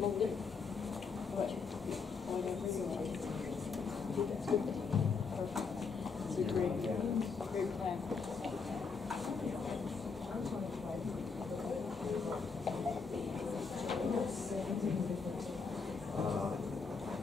Uh,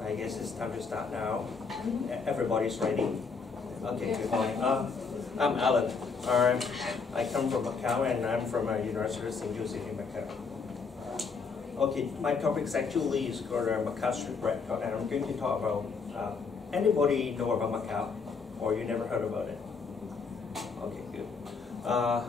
I guess it's time to start now. Everybody's ready? Okay, good morning. Uh, I'm Alan. Uh, I come from Macau and I'm from a University of St. Joseph in Macau. Okay, my topic actually is called uh, Macau Street Record and I'm going to talk about, uh, anybody know about Macau? Or you never heard about it? Okay, good. Uh,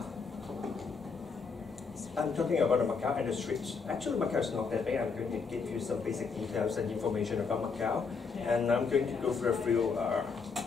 I'm talking about Macau and the streets. Actually, Macau is not that big. I'm going to give you some basic details and information about Macau. And I'm going to go through a few uh,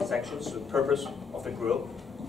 sections, the purpose of the group,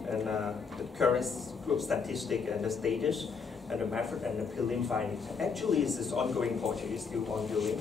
and uh, the current group statistic and the status, and the method and the prelim findings. Actually, it's this ongoing project, it's still ongoing.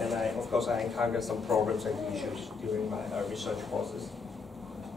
And I, of course, I encountered some problems and issues during my uh, research process.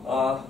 Uh,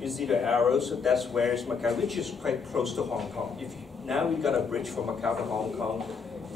you see the arrows, so that's where is Macau, which is quite close to Hong Kong. If you, now we got a bridge from Macau to Hong Kong.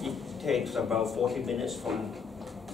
It takes about 40 minutes from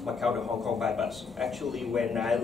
Macau to Hong Kong by bus. Actually, when I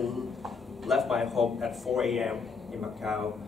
left my home at 4 a.m. in Macau,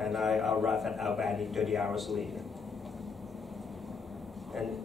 and I arrived at Albany 30 hours later. And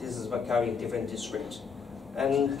this is Macau in different districts. And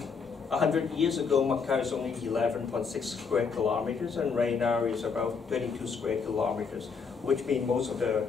100 years ago, Macau is only 11.6 square kilometers, and right now it's about 32 square kilometers, which means most of the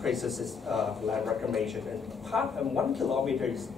places is uh, land reclamation. And part, and one kilometer is,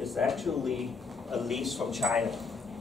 is actually a lease from China.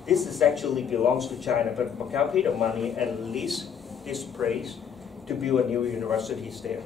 This is actually belongs to China, but Macau paid the money and leased this place to build a new universities there.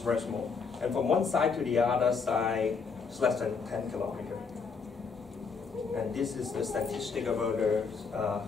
Small. And from one side to the other side, it's less than 10 kilometers. And this is the statistic about the uh,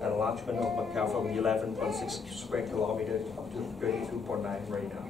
enlargement of Macau from 11.6 square kilometers up to 32.9 right now.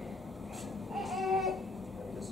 And is.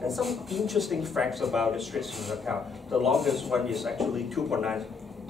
And some interesting facts about the streets in Macau. The longest one is actually 2.9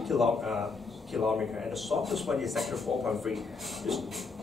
kilo, uh, kilometer, and the shortest one is actually 4.3.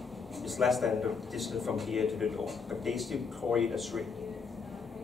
It's, it's less than the distance from here to the door, but they still call it a street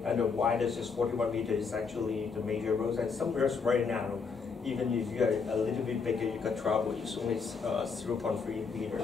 and the widest is 41 meters is actually the major roads, and some roads right now, even if you are a little bit bigger, you got trouble, it's only uh, 0.3 meter.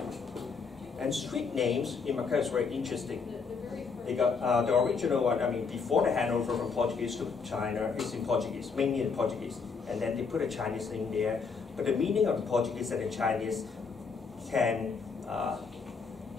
And street names in Macau is very interesting. They got uh, the original one, I mean, before the handover from Portuguese to China is in Portuguese, mainly in Portuguese, and then they put a Chinese name there. But the meaning of the Portuguese and the Chinese can uh,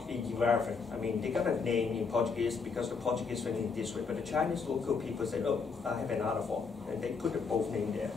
irrelevant. I mean, they got a name in Portuguese because the Portuguese went in this way, but the Chinese local people said, oh, I have another form, and they put the both name there.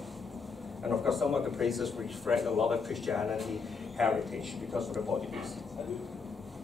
And of course, some of the places reflect a lot of Christianity heritage because of the Portuguese.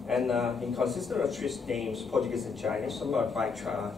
And uh, in consistent of street names, Portuguese and Chinese, some are by tra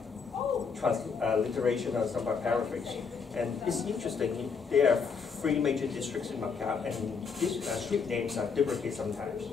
transliteration and some by paraphrase. And it's interesting, there are three major districts in Macau, and these uh, street names are duplicate sometimes.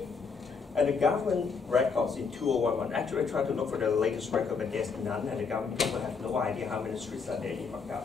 And the government records in 2011, actually I tried to look for the latest record, but there's none, and the government people have no idea how many streets are there in Macau.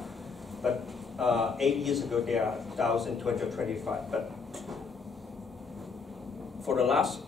But uh, eight years ago, there are 1,225, but for the last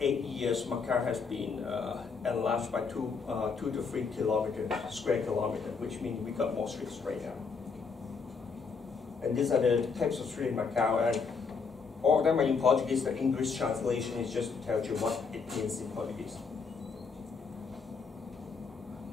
eight years, Macau has been uh, enlarged by two, uh, two to three kilometers, square kilometer, which means we got more streets right now. And these are the types of streets in Macau, and all of them are in Portuguese. The English translation is just to tell you what it means in Portuguese.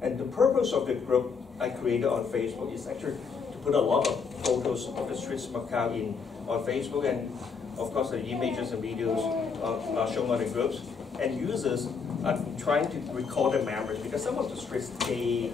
And the purpose of the group I created on Facebook is actually to put a lot of photos of the streets of Macau in on Facebook, and of course the images and videos are, shown on the groups. And users are trying to recall the memories because some of the streets they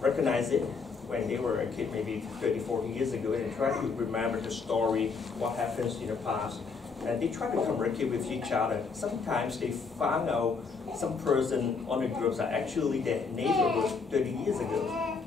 recognize it when they were a kid, maybe 30, 40 years ago, and try to remember the story, what happens in the past. And they try to communicate with each other. Sometimes they find out some person on the groups are actually their neighborhood 30 years ago.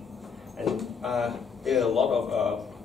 And uh, there are a lot of uh,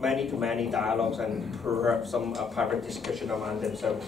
many-to-many dialogues and perhaps some uh, private discussion among themselves.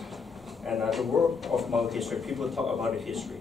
And uh, the work of Hmong history, people talk about the history.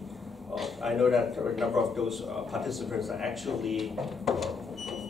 Uh, I know that a number of those uh, participants are actually uh,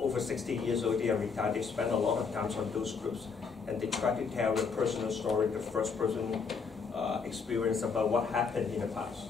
over 60 years old, they are retired, they spend a lot of time on those groups. And they try to tell the personal story, the first person uh, experience about what happened in the past.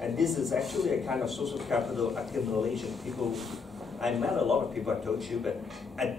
And this is actually a kind of social capital accumulation. People I met a lot of people, I told you, but I,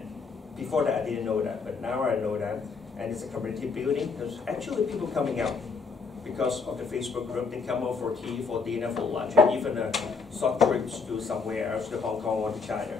before that I didn't know that, but now I know that. And it's a community building, there's actually people coming out because of the Facebook group, they come out for tea, for dinner, for lunch, and even uh, short trips to somewhere else, to Hong Kong or to China.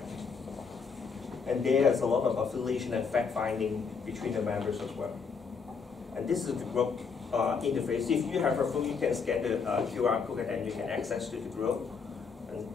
And there's a lot of affiliation and fact-finding between the members as well. And this is the group uh, interface. If you have a phone, you can scan the uh, QR code and you can access to the group. And,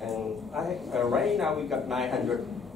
and I, uh, right now we've got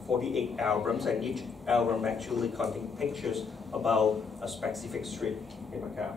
948 albums, and each album actually contains pictures about a specific street in Macau.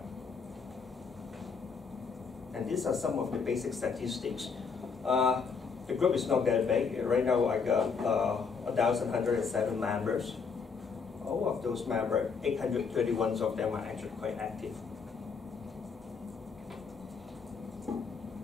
And these are some of the basic statistics. Uh, the group is not that big. Right now I got uh, 1,107 members. All of those members, 831 of them are actually quite active.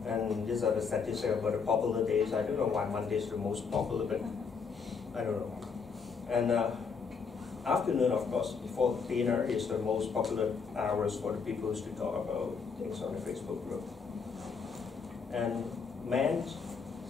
And these are the statistics about the popular days. I don't know why Monday is the most popular, but I don't know. And uh, afternoon, of course, before dinner is the most popular hours for the people to talk about things on the Facebook group. And men,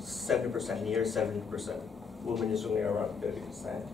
70%, near 70%. Women is only around 30%.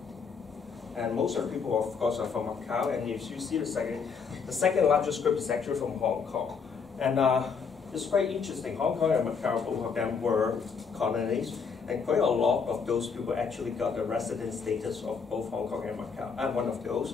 And most of the people, of course, are from Macau. And if you see the second, the second largest group is actually from Hong Kong. And uh, it's quite interesting. Hong Kong and Macau, both of them were colonies. And quite a lot of those people actually got the resident status of both Hong Kong and Macau. I'm one of those.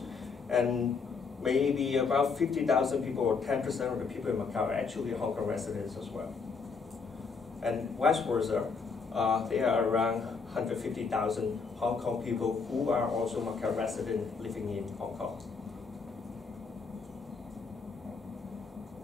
And maybe about 50,000 people or 10% of the people in Macau are actually Hong Kong residents as well. And vice versa, uh, there are around 150,000 Hong Kong people who are also Macau residents living in Hong Kong.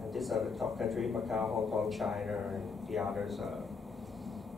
And these are the top countries, Macau, Hong Kong, China, and the others are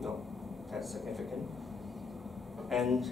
not that significant. And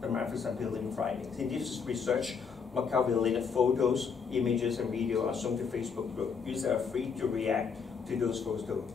the methods are building Friday. In this research, Macau related photos, images, and video are shown to Facebook group. Users are free to react to those photos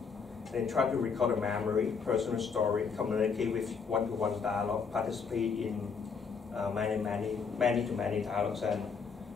and try to record a memory, personal story, communicate with one-to-one dialogue, participate in uh, many, many, many-to-many dialogues, and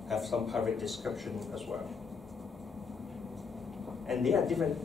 have some private description as well. And there are different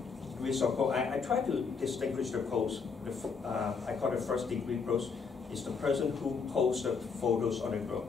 degrees of. I, I try to distinguish the post. The, uh, I call it first degree post is the person who posts the photos on the group.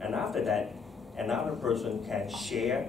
And after that, another person can share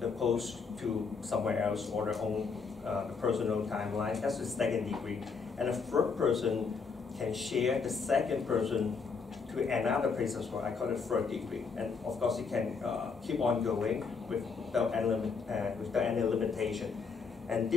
the post to somewhere else or their own uh, personal timeline. That's the second degree. And a third person can share the second person to another place as well. I call it third degree. And of course, it can uh, keep on going without any, uh, without any limitation. And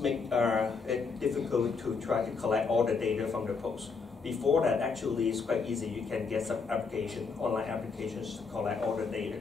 makes uh, it difficult to try to collect all the data from the post. Before that, actually, it's quite easy. You can get some application, online applications to collect all the data.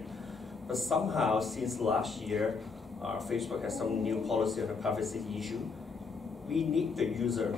But somehow, since last year, uh, Facebook has some new policy on the privacy issue. We need the user,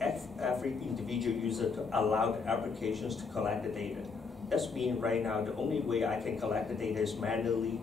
every individual user to allow the applications to collect the data. That's mean right now, the only way I can collect the data is manually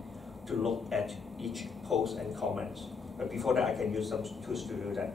to look at each post and comments. But before that, I can use some tools to do that.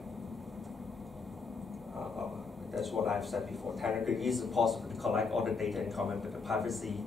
Uh, uh, that's what I've said before. Technically, it is possible to collect all the data and comment, but the privacy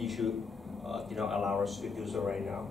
issue uh, did not allow us to do so right now.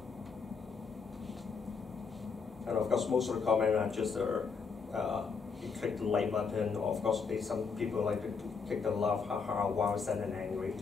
And of course, most of the comments are just uh, uh, you click the like button, or of course, they, some people like to click the love, haha, wow, sad and angry.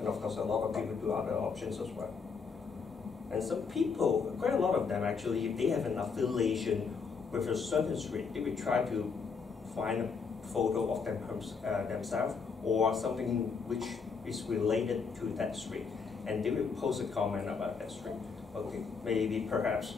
And of course, a lot of people do other options as well. And some people, quite a lot of them actually, if they have an affiliation with a certain street, they will try to find a photo of them, uh, themselves or something which is related to that street. And they will post a comment about that street. Okay, maybe perhaps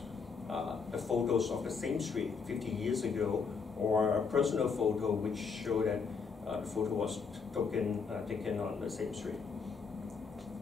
uh, the photos of the same street 50 years ago, or a personal photo which showed that uh, the photo was taken, uh, taken on the same street,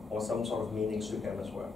or some sort of meanings to them as well.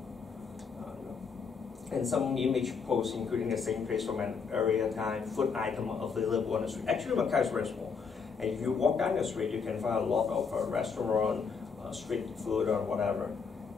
And some image posts including the same place from an area, time, food item available on the street. Actually, Macau is very small. And if you walk down the street, you can find a lot of uh, restaurant, uh, street food or whatever.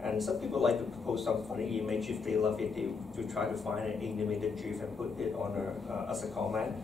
And some people like to post some funny image if they love it, they to try to find an animated GIF and put it on a, uh, as a comment.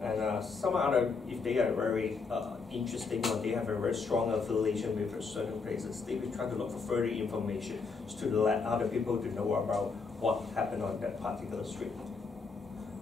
And uh, some other, if they are very uh, interesting or they have a very strong affiliation with certain places, they will try to look for further information to let other people to know about what happened on that particular street.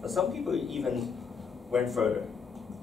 But some people even went further.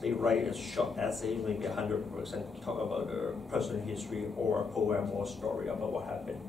they write a short essay, maybe a hundred words, and talk about their personal history or a poem or story about what happened.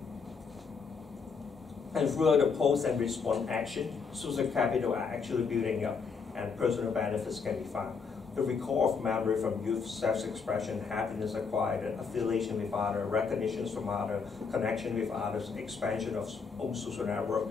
And through the post and response action, social capital are actually building up and personal benefits can be found. The recall of memory from youth, self-expression, happiness acquired, affiliation with others, recognitions from others, connection with others, expansion of own social network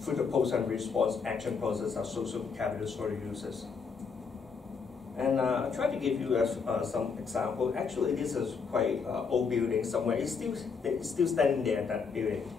through the post and response action process of social capital for the users. And uh, I try to give you uh, some example. Actually, this is quite uh, old building somewhere. It's still, it's still standing there, that building.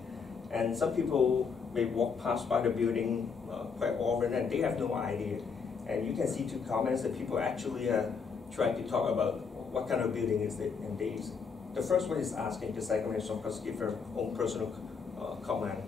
And some people may walk past by the building uh, quite often and they have no idea. And you can see two comments that people actually are trying to talk about what kind of building is it in these. The first one is asking, the is of give her own personal uh, comment.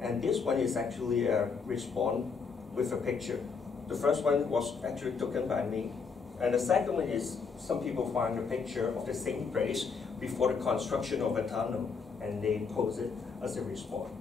And this one is actually a response with a picture. The first one was actually taken by me. And the second one is some people find a picture of the same place before the construction of a tunnel and they pose it as a response.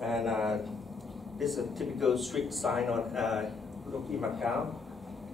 And uh, this is a typical street sign on uh, Loki Macau.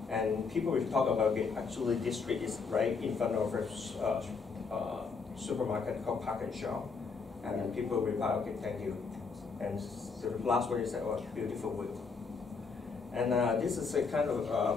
And people will talk about it. Actually, this street is right in front of a uh, uh, supermarket called Park and Shop. And people reply, okay, thank you. And the last one is, oh, beautiful view. And uh, this is a kind of uh,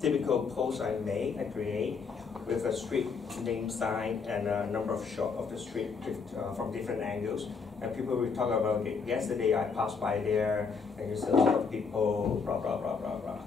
typical post I made, I create with a street name sign and a number of shots of the street uh, from different angles. And people will talk about it. Yesterday I passed by there and you see a lot of people, blah, blah, blah, blah, blah.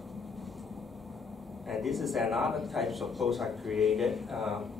And this is another types of post I created. Um,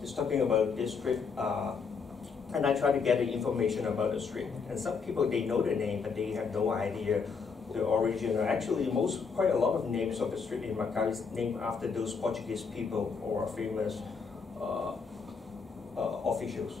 just talking about this street. Uh, and I try to get the information about the street. And some people, they know the name, but they have no idea the origin. Actually, most, quite a lot of names of the street in Macau is named after those Portuguese people or famous uh, uh, officials.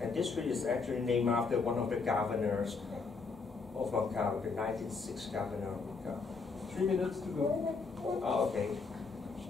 And this street is actually named after one of the governors of Macau, the 1906 governor of Macau. Three minutes to go. Oh, okay,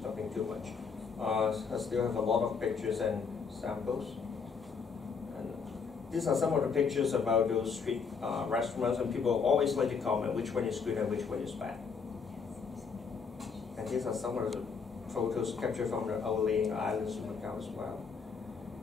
stopping too much. Uh, I still have a lot of pictures and samples. And these are some of the pictures about those street uh, restaurants, and people always like to comment which one is good and which one is bad. And these are some of the photos captured from the outlying islands of Macau as well.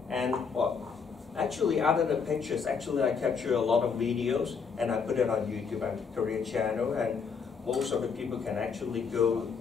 And well, actually, other than pictures, actually I capture a lot of videos and I put it on YouTube and Korean channel, and most of the people can actually go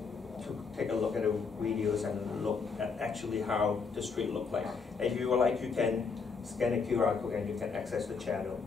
to take a look at the videos and look at actually how the street look like. If you like, you can scan a QR code and you can access the channel.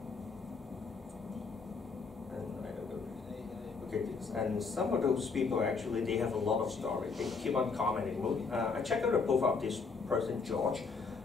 And, and some of those people actually, they have a lot of story. They keep on commenting. Uh, I checked out the profile of this person, George,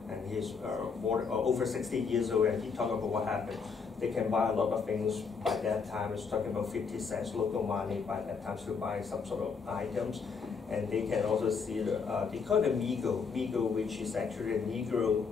and he's uh, more, uh, over 60 years old, and he talked about what happened. They can buy a lot of things by that time. It's talking about 50 cents local money by that time to buy some sort of items. And they can also see, the, uh, they call it Migo, Migo, which is actually a Negro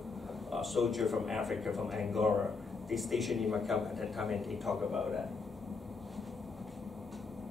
soldier from Africa, from Angola. They stationed in Macau at that time and they talk about that.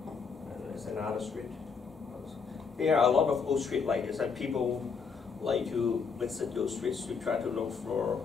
And there's another street. There are a lot of old street like this and people like to visit those streets to try to look for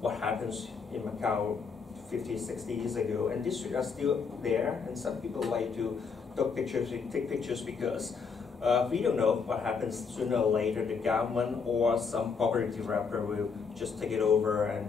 what happens in Macau 50, 60 years ago. And these streets are still there and some people like to take pictures, take pictures because uh, we don't know what happens sooner or later. The government or some property developer will just take it over and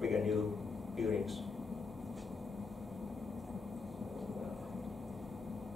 make, a new buildings.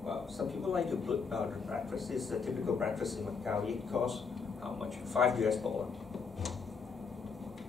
Well, some people like to put uh, the breakfast. It's a typical breakfast in Macau. It costs how much? Five US dollar.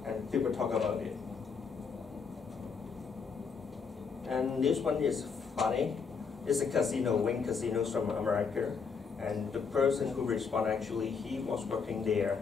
And people talk about it. And this one is funny. It's a casino, Wynn Casinos from America. And the person who responded, actually, he was working there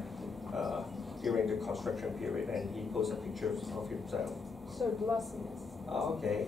uh, during the construction period, and he posted pictures of himself. So glossiness. Oh, okay.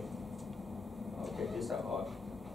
Okay, these are odd.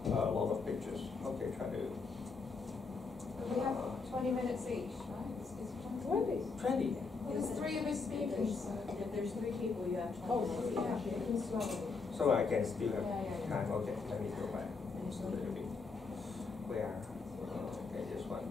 Uh, a lot of pictures. Okay, try to. We have twenty minutes each, right? Is- is Twenty. Twenty. There's three of us speaking, so if there's three people, you have Oh, twenty yeah, minutes each. it's slow. So I can still have Yeah, yeah, yeah. time. Okay, let me go back a little bit. Where? Okay, this one.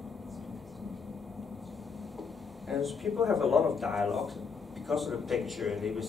And s- people have a lot of dialogues because of the picture. They will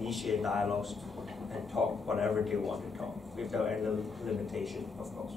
initiate dialogues and talk whatever they want to talk without any limitation, of course.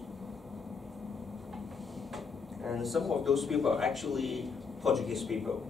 And some of those people are actually Portuguese people.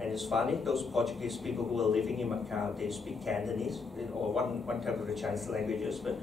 And it's funny, those Portuguese people who are living in Macau, they speak Cantonese or one, one type of the Chinese languages, but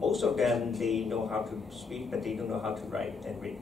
most of them, they know how to speak, but they don't know how to write and read.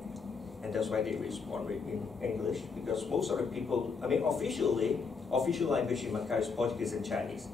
And that's why they respond in English, because most of the people, I mean, officially, official language in Macau is Portuguese and Chinese.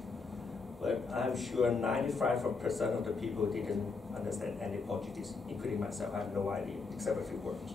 But I'm sure 95% of the people didn't understand any Portuguese, including myself. I have no idea, except a few words.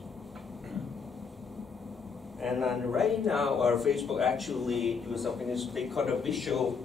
And then right now, our Facebook actually do something is they call a visual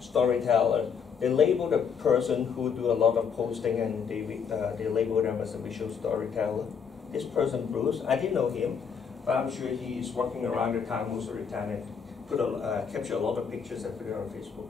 storyteller. They label the person who do a lot of posting and they, uh, they label them as a visual storyteller. This person, Bruce, I didn't know him, but I'm sure he's working around the town most of the time and put a, uh, capture a lot of pictures and put it on Facebook.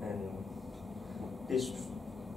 And this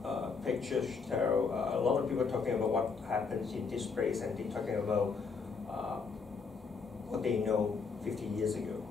uh, pictures tell uh, a lot of people are talking about what happens in this place and they're talking about uh, what they know 50 years ago.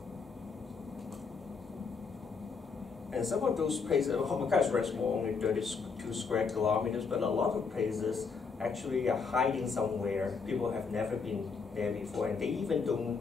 And some of those places, Macau is very small, only 32 square kilometers, but a lot of places actually are hiding somewhere. People have never been there before, and they even don't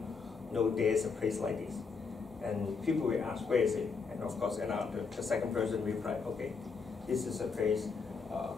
know there's a place like this. And people will ask, where is it? And of course, and the, the second person replied, okay, this is a place uh,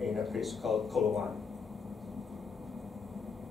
in a place called Coloane.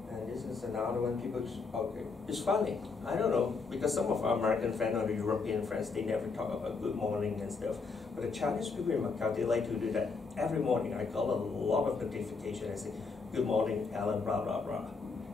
And this is another one people, okay, it's funny, I don't know, because some of our American friends or the European friends, they never talk about good morning and stuff. But the Chinese people in Macau, they like to do that every morning. I got a lot of notification and say, good morning, Alan, blah, blah, blah.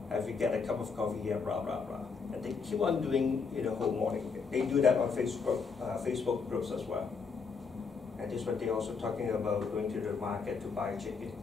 Have you get a cup of coffee here, blah, blah, blah. And they keep on doing it the whole morning. They do that on Facebook, uh, Facebook groups as well. And this is what they're also talking about going to the market to buy chicken.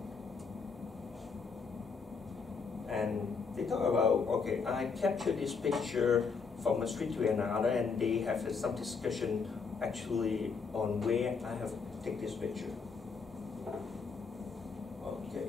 And they talk about, okay, I captured this picture from a street to another and they have some discussion actually on where I have take this picture. Okay.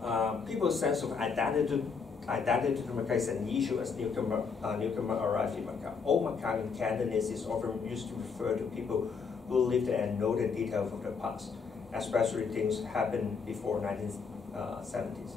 Uh, people's sense of identity identity to Macau is an issue as newcomer, uh, newcomer arrive in Macau. Old Macau in Cantonese is often used to refer to people who lived there and know the details of the past, especially things happened before 1970s.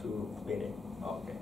Two minutes, okay.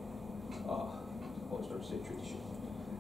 Uh, most of the situation.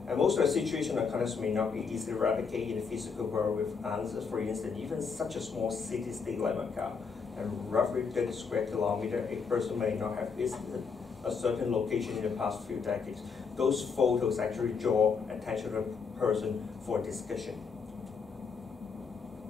And most of the situation occurrence may not be easily replicated in the physical world with answers. For instance, even such a small city state like Macau, and roughly 30 square kilometer, a person may not have visited a certain location in the past few decades. Those photos actually draw attention of the person for discussion.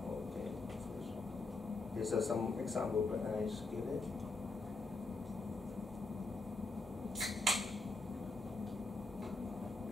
Okay, these are some examples, but I skip it.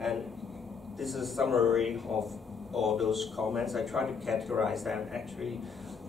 And this is a summary of all those comments. I try to categorize them actually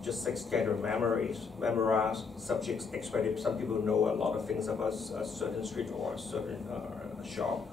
just like scattered memories, memorize subjects, especially some people know a lot of things about a certain street or a certain uh, shop.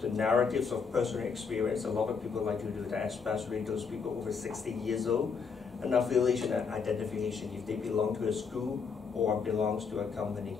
The narratives of personal experience, a lot of people like to do that, especially those people over 60 years old. An affiliation and identification, if they belong to a school or belongs to a company.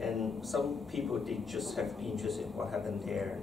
And some people, they just have interest in what happened there.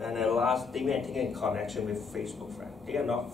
And at last, they maintain a connection with Facebook friends. They are not,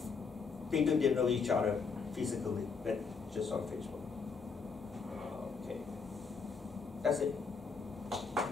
they don't know each other physically, but just on Facebook. Okay. That's it. Are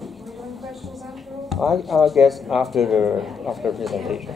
we doing questions after? I, I guess after the after presentation.